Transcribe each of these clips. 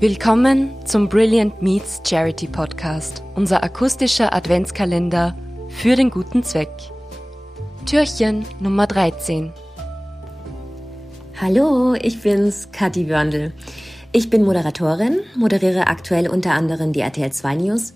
Willkommen zum Brilliant Meets Charity Podcast, unser akustischer Adventskalender für den guten Zweck. Türchen Nummer 13. Hallo, ich bin's, Kathi Wörndl. Ich bin Moderatorin, moderiere aktuell unter anderem die RTL 2 News,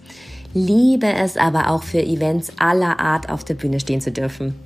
liebe es aber auch für Events aller Art auf der Bühne stehen zu dürfen.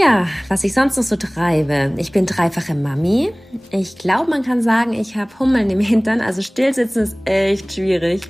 Ja, was ich sonst noch so treibe. Ich bin dreifache Mami. Ich glaube, man kann sagen, ich habe Hummeln im Hintern, also stillsitzen ist echt schwierig.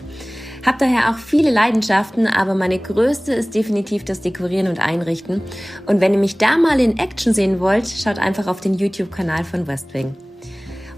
Hab daher auch viele Leidenschaften, aber meine größte ist definitiv das Dekorieren und Einrichten. Und wenn ihr mich da mal in Action sehen wollt, schaut einfach auf den YouTube-Kanal von Westwing.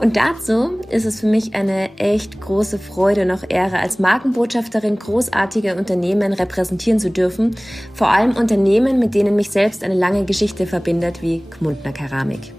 Und dazu ist es für mich eine echt große Freude und auch Ehre, als Markenbotschafterin großartiger Unternehmen repräsentieren zu dürfen. Vor allem Unternehmen, mit denen mich selbst eine lange Geschichte verbindet, wie Gmundner Keramik.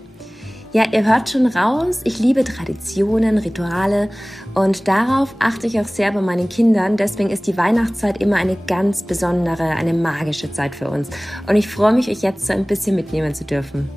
Ja, ihr hört schon raus, ich liebe Traditionen, Rituale und darauf achte ich auch sehr bei meinen Kindern. Deswegen ist die Weihnachtszeit immer eine ganz besondere, eine magische Zeit für uns. Und ich freue mich, euch jetzt so ein bisschen mitnehmen zu dürfen.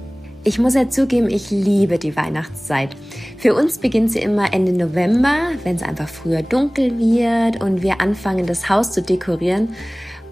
Ich muss ja zugeben, ich liebe die Weihnachtszeit. Für uns beginnt sie immer Ende November, wenn es einfach früher dunkel wird und wir anfangen, das Haus zu dekorieren.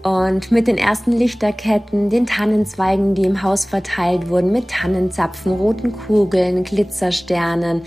Und mit den ersten Lichterketten, den Tannenzweigen, die im Haus verteilt wurden, mit Tannenzapfen, roten Kugeln, Glitzersternen,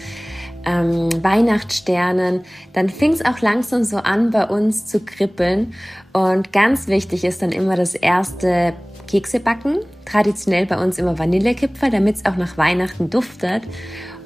ähm, Weihnachtssternen, dann fing es auch langsam so an, bei uns zu kribbeln. Und ganz wichtig ist dann immer das erste Kekse backen. Traditionell bei uns immer Vanillekipferl, damit es auch nach Weihnachten duftet.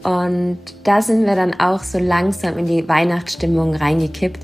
Und da sind wir dann auch so langsam in die Weihnachtsstimmung reingekippt.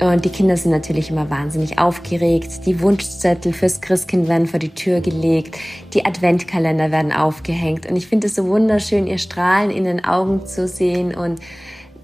Und die Kinder sind natürlich immer wahnsinnig aufgeregt. Die Wunschzettel fürs Christkind werden vor die Tür gelegt. Die Adventkalender werden aufgehängt. Und ich finde es so wunderschön, ihr Strahlen in den Augen zu sehen und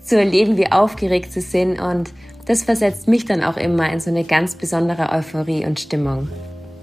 zu erleben, wie aufgeregt sie sind. Und das versetzt mich dann auch immer in so eine ganz besondere Euphorie und Stimmung.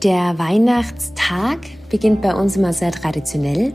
Der Weihnachtstag beginnt bei uns immer sehr traditionell.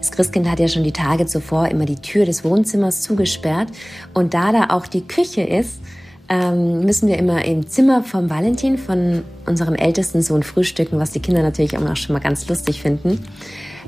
Das Christkind hat ja schon die Tage zuvor immer die Tür des Wohnzimmers zugesperrt. Und da da auch die Küche ist, ähm, müssen wir immer im Zimmer vom Valentin, von unserem ältesten Sohn, frühstücken, was die Kinder natürlich auch schon mal ganz lustig finden.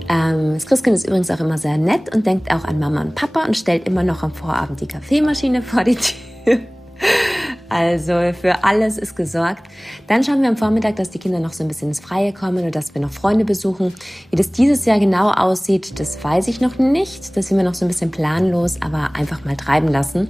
Ähm, das Christkind ist übrigens auch immer sehr nett und denkt auch an Mama und Papa und stellt immer noch am Vorabend die Kaffeemaschine vor die Tür. Also für alles ist gesorgt. Dann schauen wir am Vormittag, dass die Kinder noch so ein bisschen ins Freie kommen oder dass wir noch Freunde besuchen. Wie das dieses Jahr genau aussieht, das weiß ich noch nicht. Das sind wir noch so ein bisschen planlos, aber einfach mal treiben lassen.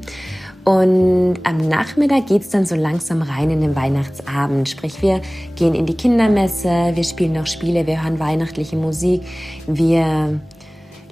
Und am Nachmittag geht's dann so langsam rein in den Weihnachtsabend. Sprich, wir gehen in die Kindermesse, wir spielen noch Spiele, wir hören weihnachtliche Musik, wir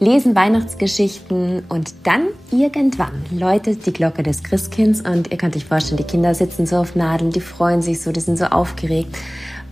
lesen Weihnachtsgeschichten und dann irgendwann läutet die Glocke des Christkinds und ihr könnt euch vorstellen, die Kinder sitzen so auf Nadeln, die freuen sich so, die sind so aufgeregt.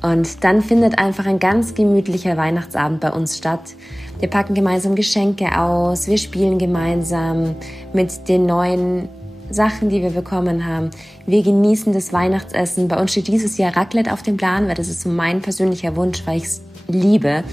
Und dann findet einfach ein ganz gemütlicher Weihnachtsabend bei uns statt. Wir packen gemeinsam Geschenke aus, wir spielen gemeinsam mit den neuen Sachen, die wir bekommen haben. Wir genießen das Weihnachtsessen. Bei uns steht dieses Jahr Raclette auf dem Plan, weil das ist so mein persönlicher Wunsch, weil ich es liebe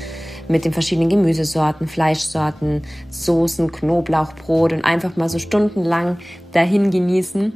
mit den verschiedenen Gemüsesorten, Fleischsorten, Soßen, Knoblauchbrot und einfach mal so stundenlang dahin genießen.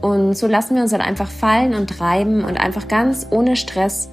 Und so lassen wir uns halt einfach fallen und treiben und einfach ganz ohne Stress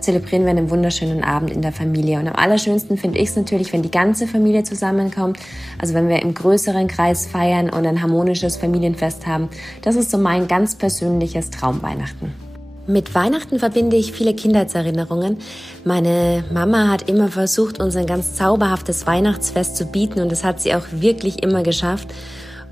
zelebrieren wir einen wunderschönen Abend in der Familie. Und am allerschönsten finde ich es natürlich, wenn die ganze Familie zusammenkommt. Also wenn wir im größeren Kreis feiern und ein harmonisches Familienfest haben. Das ist so mein ganz persönliches Traumweihnachten. Mit Weihnachten verbinde ich viele Kindheitserinnerungen. Meine Mama hat immer versucht, uns ein ganz zauberhaftes Weihnachtsfest zu bieten und das hat sie auch wirklich immer geschafft.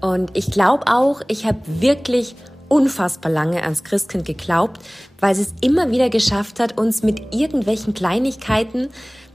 Und ich glaube auch, ich habe wirklich unfassbar lange ans Christkind geglaubt, weil sie es immer wieder geschafft hat, uns mit irgendwelchen Kleinigkeiten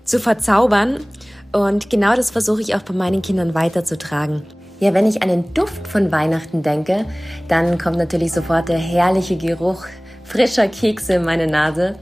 zu verzaubern. Und genau das versuche ich auch bei meinen Kindern weiterzutragen. Ja, wenn ich an den Duft von Weihnachten denke, dann kommt natürlich sofort der herrliche Geruch frischer Kekse in meine Nase.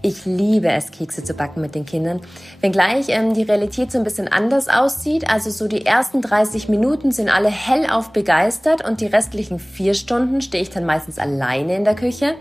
Ich liebe es, Kekse zu backen mit den Kindern. Wenngleich ähm, die Realität so ein bisschen anders aussieht. Also so die ersten 30 Minuten sind alle hellauf begeistert und die restlichen vier Stunden stehe ich dann meistens alleine in der Küche.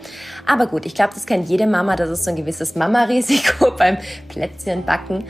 Aber gut, ich glaube, das kennt jede Mama. Das ist so ein gewisses Mama-Risiko beim Plätzchenbacken.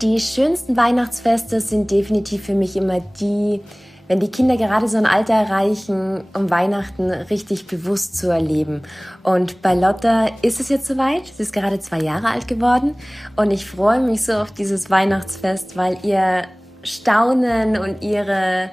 Die schönsten Weihnachtsfeste sind definitiv für mich immer die, wenn die Kinder gerade so ein Alter erreichen, um Weihnachten richtig bewusst zu erleben. Und bei Lotta ist es jetzt soweit. Sie ist gerade zwei Jahre alt geworden und ich freue mich so auf dieses Weihnachtsfest, weil ihr Staunen und ihre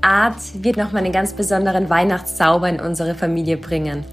Art wird nochmal einen ganz besonderen Weihnachtszauber in unsere Familie bringen.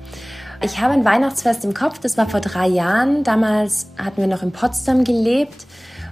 Ich habe ein Weihnachtsfest im Kopf, das war vor drei Jahren. Damals hatten wir noch in Potsdam gelebt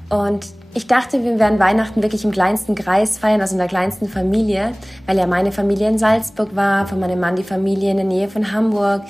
und ich dachte, wir werden Weihnachten wirklich im kleinsten Kreis feiern, also in der kleinsten Familie, weil ja meine Familie in Salzburg war, von meinem Mann die Familie in der Nähe von Hamburg.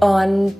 Und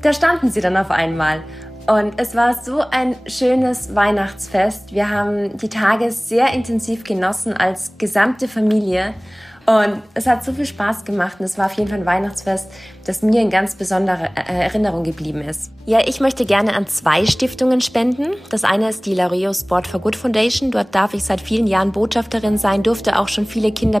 da standen sie dann auf einmal. Und es war so ein schönes Weihnachtsfest. Wir haben die Tage sehr intensiv genossen als gesamte Familie. Und es hat so viel Spaß gemacht und es war auf jeden Fall ein Weihnachtsfest, das mir in ganz besonderer äh, Erinnerung geblieben ist. Ja, ich möchte gerne an zwei Stiftungen spenden. Das eine ist die Lario Sport for Good Foundation. Dort darf ich seit vielen Jahren Botschafterin sein, durfte auch schon viele Kinder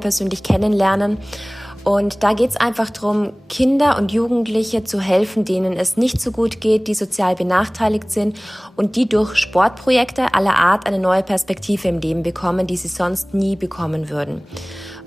persönlich kennenlernen. Und da geht es einfach darum, Kinder und Jugendliche zu helfen, denen es nicht so gut geht, die sozial benachteiligt sind und die durch Sportprojekte aller Art eine neue Perspektive im Leben bekommen, die sie sonst nie bekommen würden.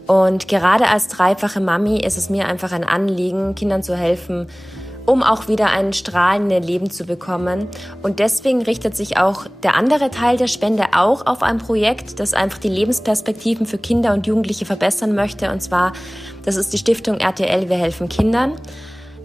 Und gerade als dreifache Mami ist es mir einfach ein Anliegen, Kindern zu helfen, um auch wieder ein strahlendes Leben zu bekommen. Und deswegen richtet sich auch der andere Teil der Spende auch auf ein Projekt, das einfach die Lebensperspektiven für Kinder und Jugendliche verbessern möchte. Und zwar, das ist die Stiftung RTL Wir helfen Kindern.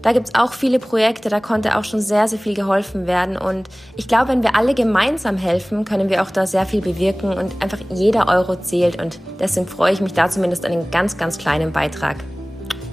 Da gibt's auch viele Projekte, da konnte auch schon sehr, sehr viel geholfen werden. Und ich glaube, wenn wir alle gemeinsam helfen, können wir auch da sehr viel bewirken und einfach jeder Euro zählt. Und deswegen freue ich mich da zumindest einen ganz, ganz kleinen Beitrag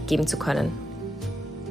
geben zu können.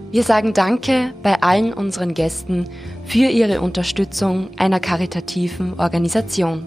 Wir sagen Danke bei allen unseren Gästen für ihre Unterstützung einer karitativen Organisation.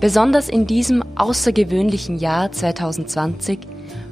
Besonders in diesem außergewöhnlichen Jahr 2020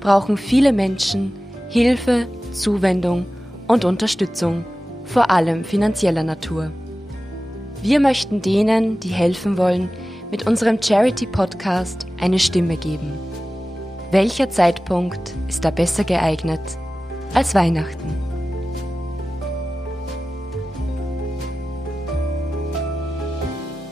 brauchen viele Menschen Hilfe, Zuwendung und Unterstützung, vor allem finanzieller Natur. Wir möchten denen, die helfen wollen, mit unserem Charity-Podcast eine Stimme geben. Welcher Zeitpunkt ist da besser geeignet als Weihnachten?